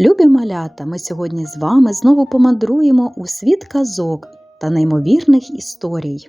Любі малята, ми сьогодні з вами знову помандруємо у світ казок та неймовірних історій.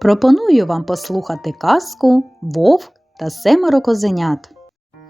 Пропоную вам послухати казку Вовк та семеро козенят.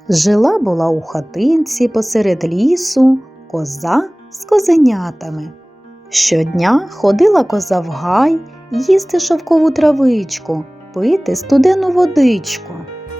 Жила була у хатинці посеред лісу коза з козенятами. Щодня ходила коза в гай їсти шовкову травичку, пити студену водичку.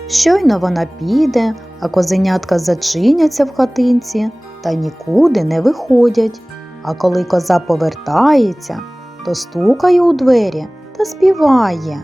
Щойно вона піде, а козенятка зачиняться в хатинці та нікуди не виходять. А коли коза повертається, то стукає у двері та співає.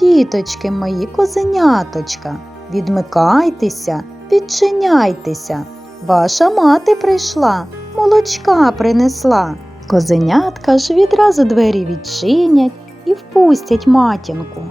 Діточки мої, козеняточка, відмикайтеся, відчиняйтеся. Ваша мати прийшла, молочка принесла. Козенятка ж відразу двері відчинять і впустять матінку.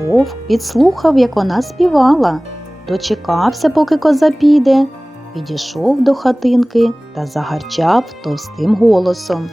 Вовк підслухав, як вона співала, дочекався, поки коза піде, підійшов до хатинки та загарчав товстим голосом.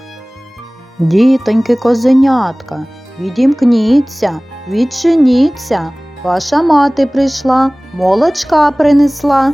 Дітоньки козенятка, відімкніться, відчиніться, ваша мати прийшла, молочка принесла.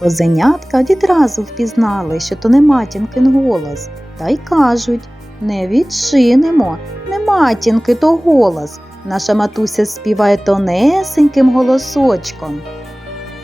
Козенятка відразу впізнали, що то не матінкин голос, та й кажуть не відчинимо, не матінки то голос. Наша матуся співає тонесеньким голосочком.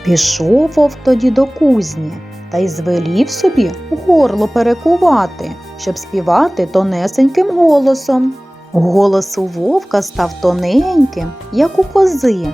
Пішов вовк тоді до кузні та й звелів собі горло перекувати, щоб співати тонесеньким голосом. Голос у вовка став тоненьким, як у кози.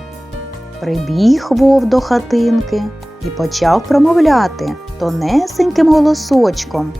Прибіг вовк до хатинки і почав промовляти тонесеньким голосочком.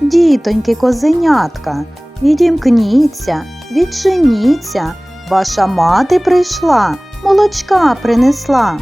Дітоньки, козенятка, відімкніться, відчиніться, ваша мати прийшла, молочка принесла.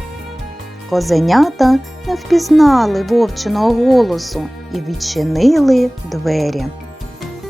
Козенята не впізнали вовчиного голосу і відчинили двері.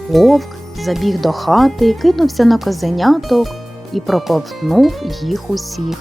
Вовк забіг до хати, кинувся на козеняток і проковтнув їх усіх.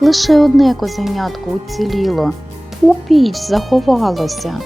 Лише одне козенятко уціліло, у піч заховалося.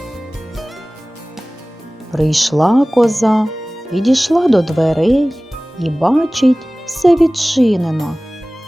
Прийшла коза, підійшла до дверей і бачить, все відчинено.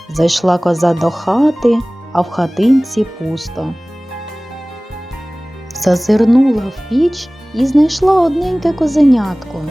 Зайшла коза до хати, а в хатинці пусто. Зазирнула в піч і знайшла одненьке козенятко.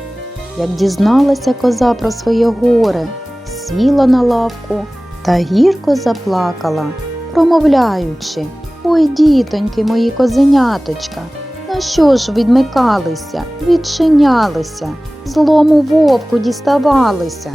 Як дізналася коза про своє горе, сіла на лавку та гірко заплакала, промовляючи Ой, дітоньки мої козеняточка, на що ж відмикалися, відчинялися, злому вовку діставалися.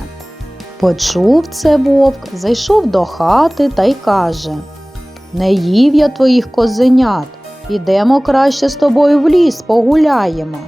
Почув це вовк, зайшов до хати та й каже Не їв я твоїх козенят, підемо краще з тобою в ліс погуляємо.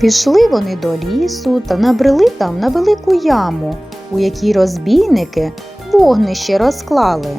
Пішли вони до лісу та набрели там на велику яму, у якій розбійники вогнище розклали.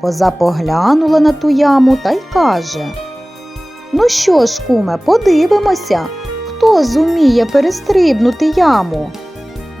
Коза поглянула на ту яму та й каже Ну що ж, куме, подивимося, хто зуміє перестрибнути яму.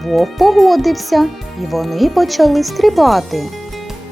Вовк погодився, і вони почали стрибати.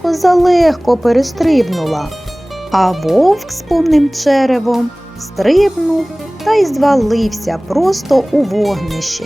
Коза легко перестрибнула, а вовк з повним черевом стрибнув та й звалився просто у вогнище.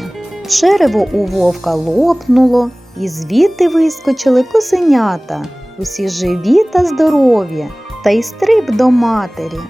Черево у вовка лопнуло, і звідти вискочили козенята, усі живі та здорові, та й стриб до матері.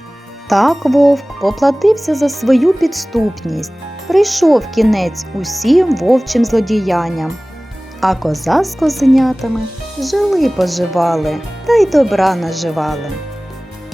Так вовк поплатився за свою підступність, прийшов кінець усім вовчим злодіянням. А коза з козенятами жили поживали та й добра наживали.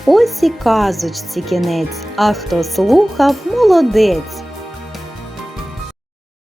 Ось і казочці кінець, а хто слухав молодець.